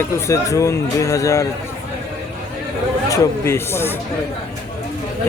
একুশে জুন দুই হাজার চব্বিশ।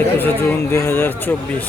একুশে জুন দুই হাজার চব্বিশ।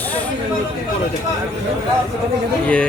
ইয়ে।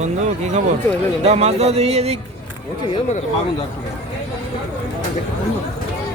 বন্ধু, কি খবর? মাছ দাও দিই এদিক।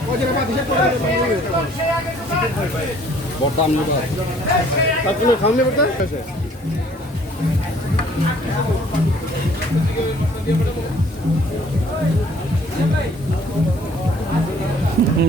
বর্তমানে বিসমিল্লাহ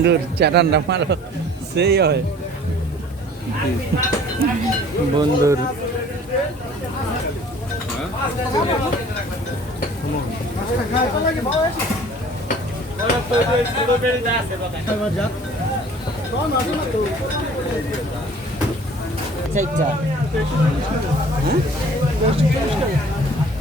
দূর চাটানটা মারো সেই হয়। বন্ধুর।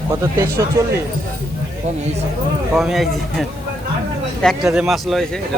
কত? তেইশশো চল্লিশ? কমে আইছি একটা যে মাছ লয়েছে এটা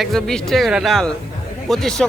একশো বিশ টাকা ডাল পঁচিশশো।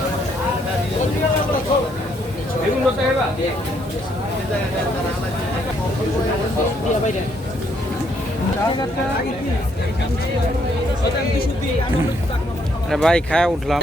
ভাই খায় উঠলাম।